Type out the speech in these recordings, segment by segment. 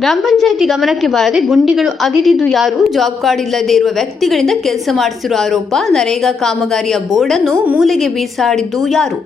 ಗ್ರಾಮ ಪಂಚಾಯಿತಿ ಗಮನಕ್ಕೆ ಬಾರದೆ ಗುಂಡಿಗಳು ಅಗೆದಿದ್ದು ಯಾರು? ಜಾಬ್ ಕಾರ್ಡ್ ಇಲ್ಲದೆ ಇರುವ ವ್ಯಕ್ತಿಗಳಿಂದ ಕೆಲಸ ಮಾಡಿಸಿರುವ ಆರೋಪ, ನರೇಗಾ ಕಾಮಗಾರಿಯ ಬೋರ್ಡನ್ನು ಮೂಲೆಗೆ ಬೀಸಾಡಿದ್ದು ಯಾರು?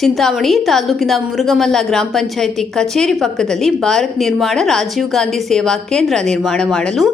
ಚಿಂತಾಮಣಿ ತಾಲೂಕಿನ ಮುರುಗಮಲ್ಲ ಗ್ರಾಮ ಪಂಚಾಯಿತಿ ಕಚೇರಿ ಪಕ್ಕದಲ್ಲಿ ಭಾರತ್ ನಿರ್ಮಾಣ, ರಾಜೀವ್ ಗಾಂಧಿ ಸೇವಾ ಕೇಂದ್ರ ನಿರ್ಮಾಣ ಮಾಡಲು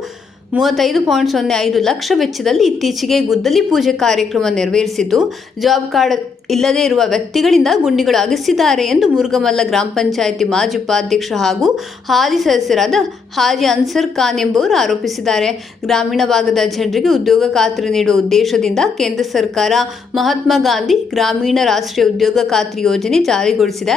ಮೂವತ್ತೈದು ಪಾಯಿಂಟ್ ಸೊನ್ನೆ ಐದು ಲಕ್ಷ ವೆಚ್ಚದಲ್ಲಿ ಇತ್ತೀಚೆಗೆ ಗುದ್ದಲಿ ಪೂಜೆ ಕಾರ್ಯಕ್ರಮ ನೆರವೇರಿಸಿದ್ದು, ಜಾಬ್ ಕಾರ್ಡ್ ಇಲ್ಲದೇ ಇರುವ ವ್ಯಕ್ತಿಗಳಿಂದ ಗುಂಡಿಗಳು ಅಗಸಿದ್ದಾರೆ ಎಂದು ಮುರುಗಮಲ್ಲ ಗ್ರಾಮ ಪಂಚಾಯಿತಿ ಮಾಜಿ ಉಪಾಧ್ಯಕ್ಷ ಹಾಗೂ ಹಾಲಿ ಸದಸ್ಯರಾದ ಹಾಜಿ ಅನ್ಸರ್ ಖಾನ್ ಎಂಬುವರು ಆರೋಪಿಸಿದ್ದಾರೆ. ಗ್ರಾಮೀಣ ಭಾಗದ ಜನರಿಗೆ ಉದ್ಯೋಗ ಖಾತ್ರಿ ನೀಡುವ ಉದ್ದೇಶದಿಂದ ಕೇಂದ್ರ ಸರ್ಕಾರ ಮಹಾತ್ಮ ಗಾಂಧಿ ಗ್ರಾಮೀಣ ರಾಷ್ಟ್ರೀಯ ಉದ್ಯೋಗ ಖಾತ್ರಿ ಯೋಜನೆ ಜಾರಿಗೊಳಿಸಿದೆ.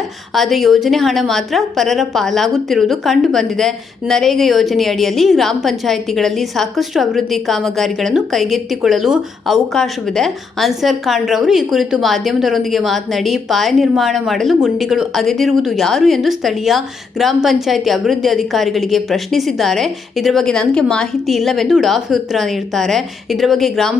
ಆದರೆ ಯೋಜನೆ ಹಣ ಮಾತ್ರ ಪರರ ಪಾಲಾಗುತ್ತಿರುವುದು ಕಂಡು ಬಂದಿದೆ ನರೇಗಾ ಯೋಜನೆಯಡಿಯಲ್ಲಿ ಗ್ರಾಮ ಪಂಚಾಯಿತಿಗಳಲ್ಲಿ ಸಾಕಷ್ಟು ಅಭಿವೃದ್ಧಿ ಕಾಮಗಾರಿಗಳನ್ನು ಕೈಗೆತ್ತಿಕೊಳ್ಳಲು ಅವಕಾಶವಿದೆ. ಅನ್ಸರ್ ಖಾನ್ರವರು ಈ ಕುರಿತು ಮಾಧ್ಯಮದವರೊಂದಿಗೆ ಮಾತನಾಡಿ, ಪಾಯ ನಿರ್ಮಾಣ ಮಾಡಲು ಗುಂಡಿಗಳು ಅಗೆದಿರುವುದು ಯಾರು ಎಂದು ಸ್ಥಳೀಯ ಗ್ರಾಮ ಪಂಚಾಯಿತಿ ಅಭಿವೃದ್ಧಿ ಅಧಿಕಾರಿಗಳಿಗೆ ಪ್ರಶ್ನಿಸಿದ್ದಾರೆ. ಇದರ ಬಗ್ಗೆ ನನಗೆ ಮಾಹಿತಿ ಇಲ್ಲವೆಂದು ಉಡಾಫಿ ಉತ್ತರ ನೀಡುತ್ತಾರೆ. ಇದರ ಬಗ್ಗೆ ಗ್ರಾಮ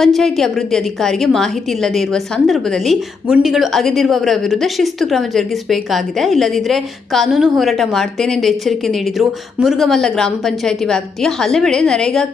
ಪಂಚಾಯಿತಿ ಅಭಿವೃದ್ಧಿ ಅಧಿಕಾರಿಗೆ ಮಾಹಿತಿ ಇಲ್ಲದೆ ಇರುವ ಸಂದರ್ಭದಲ್ಲಿ ಗುಂಡಿಗಳು ಅಗೆದಿರುವವರ ವಿರುದ್ಧ ಶಿಸ್ತು ಕ್ರಮ ಜರುಗಿಸಬೇಕಾಗಿದೆ. ಇಲ್ಲದಿದ್ದರೆ ಕಾನೂನು ಹೋರಾಟ ಮಾಡ್ತೇನೆ ಎಂದು ಎಚ್ಚರಿಕೆ ನೀಡಿದರು ಮುರುಗಮಲ್ಲ ಗ್ರಾಮ ಪಂಚಾಯಿತಿ ವ್ಯಾಪ್ತಿಯ ಹಲವೆಡೆ ನರೇಗಾ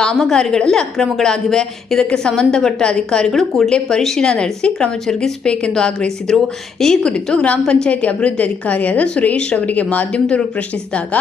ಕಾಮಗಾರಿಗಳಲ್ಲಿ ಅಕ್ರಮಗಳಾಗಿವೆ. ಇದಕ್ಕೆ ಸಂಬಂಧಪಟ್ಟ ಅಧಿಕಾರಿಗಳು ಕೂಡಲೇ ಪರಿಶೀಲನೆ ನಡೆಸಿ ಕ್ರಮ ಜರುಗಿಸಬೇಕೆಂದು ಆಗ್ರಹಿಸಿದರು. ಈ ಕುರಿತು ಗ್ರಾಮ ಪಂಚಾಯಿತಿ ಅಭಿವೃದ್ಧಿ ಅಧಿಕಾರಿಯಾದ ಸುರೇಶ್ ರವರಿಗೆ ಮಾಧ್ಯಮದವರು ಪ್ರಶ್ನಿಸಿದಾಗ,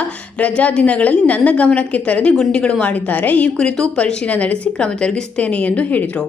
ರಜಾ ದಿನಗಳಲ್ಲಿ ನನ್ನ ಗಮನಕ್ಕೆ ತರದೆ ಗುಂಡಿಗಳು ಮಾಡಿದ್ದಾರೆ. ಈ ಕುರಿತು ಪರಿಶೀಲನೆ ನಡೆಸಿ ಕ್ರಮ ಜರುಗಿಸುತ್ತೇನೆ ಎಂದು ಹೇಳಿದರು.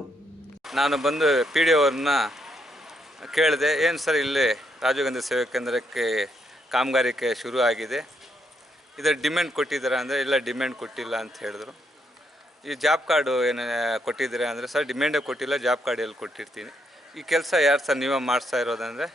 ನಾನು ಬಂದು ಪಿ ಡಿ ಅವ್ರನ್ನ ಕೇಳಿದೆ, ಏನು ಸರ್ ಇಲ್ಲಿ ರಾಜೀವ್ ಗಾಂಧಿ ಸೇವಾ ಕೇಂದ್ರಕ್ಕೆ ಕಾಮಗಾರಿಕೆ ಶುರು ಆಗಿದೆ ಇದರ ಡಿಮ್ಯಾಂಡ್ ಕೊಟ್ಟಿದ್ದಾರೆ? ಅಂದರೆ, ಇಲ್ಲ, ಡಿಮ್ಯಾಂಡ್ ಕೊಟ್ಟಿಲ್ಲ ಅಂತ ಹೇಳಿದ್ರು. ಈ ಜಾಬ್ ಕಾರ್ಡು ಏನು ಕೊಟ್ಟಿದ್ದೀರಾ ಅಂದರೆ, ಸರ್ ಡಿಮ್ಯಾಂಡೇ ಕೊಟ್ಟಿಲ್ಲ, ಜಾಬ್ ಕಾರ್ಡ್ ಎಲ್ಲಿ ಕೊಟ್ಟಿರ್ತೀನಿ. ಈ ಕೆಲಸ ಯಾರು ಸರ್ ನೀವೇ ಮಾಡಿಸ್ತಾ ಇರೋದಂದರೆ,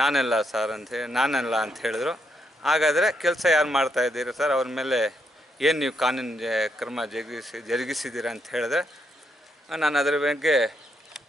ನಾನೆಲ್ಲ ಸರ್ ಅಂತ ನಾನಲ್ಲ ಅಂತ ಹೇಳಿದ್ರು. ಹಾಗಾದರೆ ಕೆಲಸ ಯಾರು ಮಾಡ್ತಾ ಇದ್ದೀರಿ ಸರ್? ಅವ್ರ ಮೇಲೆ ಏನು ನೀವು ಕಾನೂನು ಕ್ರಮ ಜರುಗಿಸಿ ಜರುಗಿಸಿದ್ದೀರಾ ಅಂತ ಹೇಳಿದ್ರೆ, ನಾನು ಅದರ ಬಗ್ಗೆ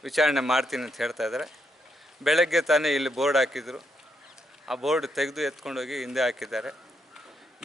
ವಿಚಾರಣೆ ಮಾಡ್ತೀನಿ ಅಂತ ಹೇಳ್ತಾ ಇದ್ದಾರೆ. ಬೆಳಗ್ಗೆ ತಾನೇ ಇಲ್ಲಿ ಬೋರ್ಡ್ ಹಾಕಿದ್ರು. ಆ ಬೋರ್ಡ್ ತೆಗೆದು ಎತ್ಕೊಂಡೋಗಿ ಹಿಂದೆ ಹಾಕಿದ್ದಾರೆ.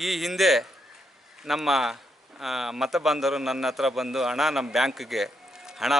ಈ ಹಿಂದೆ ನಮ್ಮ ಮತ ಬಾಂಧವರು ನನ್ನ ಹತ್ರ ಬಂದು ಹಣ ನಮ್ಮ ಬ್ಯಾಂಕ್ಗೆ ಹಣ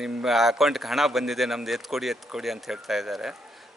ನಿಮ್ಮ ಅಕೌಂಟ್ಗೆ ಹಣ ಬಂದಿದೆ, ನಮ್ದು ಎತ್ಕೊಡಿ ಎತ್ಕೊಡಿ ಅಂತ ಹೇಳ್ತಾ ಇದ್ದಾರೆ.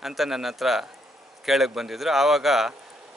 ಅಂತ ನನ್ನ ಹತ್ರ ಕೇಳಕ್ಕೆ ಬಂದಿದ್ರು. ಆವಾಗ,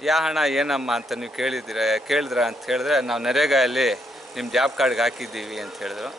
ಯಾ ಹಣ ಏನಮ್ಮ ಅಂತ ನೀವು ಕೇಳಿದ್ರೆ, ಕೇಳಿದ್ರ ಅಂತ ಹೇಳಿದ್ರೆ, ನಾವು ನರೇಗಾಯಲ್ಲಿ ನಿಮ್ಮ ಜಾಬ್ ಕಾರ್ಡ್ಗೆ ಹಾಕಿದ್ದೀವಿ ಅಂತ ಹೇಳಿದ್ರು.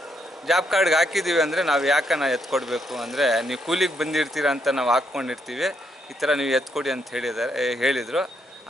ಜಾಬ್ ಕಾರ್ಡ್ಗೆ ಹಾಕಿದ್ದೀವಿ ಅಂದರೆ, ನಾವು ಯಾಕನ್ನ ಎತ್ಕೊಡ್ಬೇಕು? ಅಂದರೆ, ನೀವು ಕೂಲಿಗೆ ಬಂದಿರ್ತೀರ ಅಂತ ನಾವು ಹಾಕ್ಕೊಂಡಿರ್ತೀವಿ. ಈ ಥರ ನೀವು ಎತ್ಕೊಡಿ ಅಂತ ಹೇಳಿದ್ದಾರೆ, ಹೇಳಿದರು.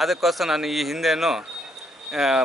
ಅದಕ್ಕೋಸ್ಕರ ನಾನು ಈ ಹಿಂದೆನೂ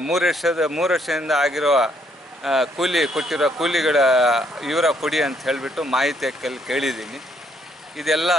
ಮೂರು ವರ್ಷದ, ಮೂರು ವರ್ಷದಿಂದ ಆಗಿರೋ ಕೂಲಿ ಕೊಟ್ಟಿರೋ ಕೂಲಿಗಳ, ಇವರ ಕೊಡಿ ಅಂತ ಹೇಳಿಬಿಟ್ಟು ಮಾಹಿತಿ ಕೆಲ್ ಕೇಳಿದ್ದೀನಿ. ಇದೆಲ್ಲ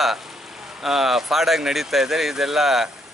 ಫಾಡಾಗಿ ನಡೀತಾ ಇದೆ. ಇದೆಲ್ಲ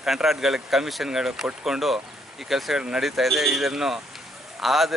ಕಾಂಟ್ರಾಕ್ಟ್ಗಳಿಗೆ ಕಮಿಷನ್ಗಳಿಗೆ ಕೊಟ್ಕೊಂಡು ಈ ಕೆಲಸಗಳು ನಡೀತಾ ಇದೆ. ಇದನ್ನು ಆದ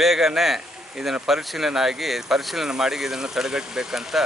ಬೇಗನೆ ಇದನ್ನು ಪರಿಶೀಲನೆ ಆಗಿ ಪರಿಶೀಲನೆ ಮಾಡಿ ಇದನ್ನು ತಡೆಗಟ್ಟಬೇಕಂತ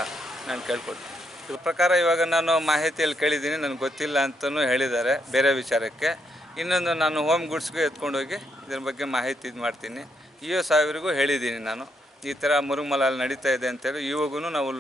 ನಾನು ಕೇಳ್ಕೊಡ್ತೀನಿ ಇದ್ರ ಪ್ರಕಾರ ಇವಾಗ ನಾನು ಮಾಹಿತಿಯಲ್ಲಿ ಕೇಳಿದ್ದೀನಿ. ನನಗೆ ಗೊತ್ತಿಲ್ಲ ಅಂತಲೂ ಹೇಳಿದ್ದಾರೆ ಬೇರೆ ವಿಚಾರಕ್ಕೆ. ಇನ್ನೊಂದು ನಾನು ಹೋಮ್ ಗೂಡ್ಸ್ಗೆ ಎತ್ಕೊಂಡು ಹೋಗಿ ಇದ್ರ ಬಗ್ಗೆ ಮಾಹಿತಿ ಇದು ಮಾಡ್ತೀನಿ. ಇ ಒ ಸಾವಿರಿಗೂ ಹೇಳಿದ್ದೀನಿ ನಾನು. ಈ ಥರ ಮುರುಮಲಲ್ಲಿ ನಡೀತಾ ಇದೆ ಅಂತೇಳಿ ಇವಾಗೂ ನಾವು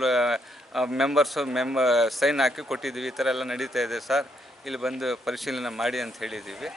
ಮೆಂಬರ್ಸು ಮೆಂಬ ಸೈನ್ ಹಾಕಿ ಕೊಟ್ಟಿದ್ದೀವಿ. ಈ ಥರ ಎಲ್ಲ ನಡೀತಾ ಇದೆ ಸರ್. ಇಲ್ಲಿ ಬಂದು ಪರಿಶೀಲನೆ ಮಾಡಿ ಅಂತ ಹೇಳಿದ್ದೀವಿ.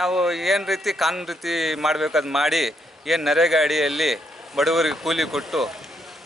ನಾವು ಏನು ರೀತಿ ಕಾನೂನು ರೀತಿ ಮಾಡಬೇಕು ಅದು ಮಾಡಿ ಏನು ನರೇಗಾ ಅಡಿಯಲ್ಲಿ ಬಡವರಿಗೆ ಕೂಲಿ ಕೊಟ್ಟು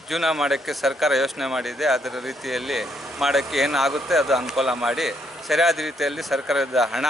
ಜೀವನ ಮಾಡೋಕ್ಕೆ ಸರ್ಕಾರ ಯೋಚನೆ ಮಾಡಿದೆ. ಅದರ ರೀತಿಯಲ್ಲಿ ಮಾಡೋಕ್ಕೆ ಏನು ಆಗುತ್ತೆ ಅದು ಅನುಕೂಲ ಮಾಡಿ ಸರಿಯಾದ ರೀತಿಯಲ್ಲಿ ಸರ್ಕಾರದ ಹಣ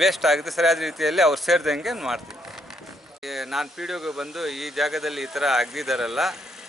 ವೇಸ್ಟ್ ಆಗುತ್ತೆ, ಸರಿಯಾದ ರೀತಿಯಲ್ಲಿ ಅವ್ರು ಸೇರಿದಂಗೆ ಮಾಡ್ತೀನಿ. ನಾನು ಪಿ ಡಿ ಬಂದು ಈ ಜಾಗದಲ್ಲಿ ಈ ಥರ ಅಗ್ದಿದಾರಲ್ಲ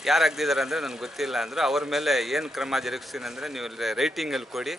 ಯಾರು ಅಗ್ದಿದ್ದಾರೆ ಅಂದರೆ ನನಗೆ ಗೊತ್ತಿಲ್ಲ ಅಂದರೆ, ಅವ್ರ ಮೇಲೆ ಏನು ಕ್ರಮ ಜರುಗಿಸ್ತೀನಿ ಅಂದರೆ ನೀವು ರೈಟಿಂಗಲ್ಲಿ ಕೊಡಿ,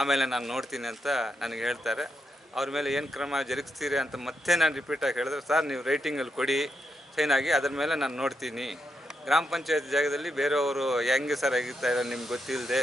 ಆಮೇಲೆ ನಾನು ನೋಡ್ತೀನಿ ಅಂತ ನನಗೆ ಹೇಳ್ತಾರೆ. ಅವ್ರ ಮೇಲೆ ಏನು ಕ್ರಮ ಜರುಗಿಸ್ತೀರಿ ಅಂತ ಮತ್ತೆ ನಾನು ರಿಪೀಟಾಗಿ ಹೇಳಿದ್ರೆ, ಸರ್, ನೀವು ರೈಟಿಂಗಲ್ಲಿ ಕೊಡಿ ಸೈನ್ ಆಗಿ ಅದ್ರ ಮೇಲೆ ನಾನು ನೋಡ್ತೀನಿ. ಗ್ರಾಮ ಪಂಚಾಯತ್ ಜಾಗದಲ್ಲಿ ಬೇರೆಯವರು ಹೆಂಗೆ ಸರ್ ಆಗಿರ್ತಾ ಇರೋ ನಿಮ್ಗೆ ಗೊತ್ತಿಲ್ಲದೆ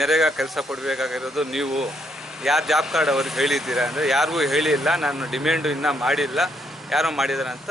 ನೆರೆಗ ಕೆಲಸ ಕೊಡಬೇಕಾಗಿರೋದು ನೀವು. ಯಾರು ಜಾಬ್ ಕಾರ್ಡ್ ಅವ್ರಿಗೆ ಹೇಳಿದ್ದೀರಾ ಅಂದರೆ, ಯಾರಿಗೂ ಹೇಳಿಲ್ಲ, ನಾನು ಡಿಮ್ಯಾಂಡು ಇನ್ನೂ ಮಾಡಿಲ್ಲ, ಯಾರೋ ಮಾಡಿದಾರಂತ ಅಂತ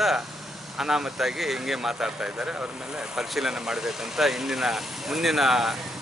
ಅನಾಮತ್ತಾಗಿ ಹಿಂಗೆ ಮಾತಾಡ್ತಾ ಇದ್ದಾರೆ. ಅವ್ರ ಮೇಲೆ ಪರಿಶೀಲನೆ ಮಾಡಬೇಕಂತ ಹಿಂದಿನ ಮುಂದಿನ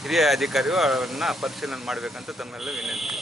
ಹಿರಿಯ ಅಧಿಕಾರಿಗಳು ಅವರನ್ನು ಪರಿಶೀಲನೆ ಮಾಡಬೇಕಂತ ತಮ್ಮೆಲ್ಲ ವಿನಂತಿ.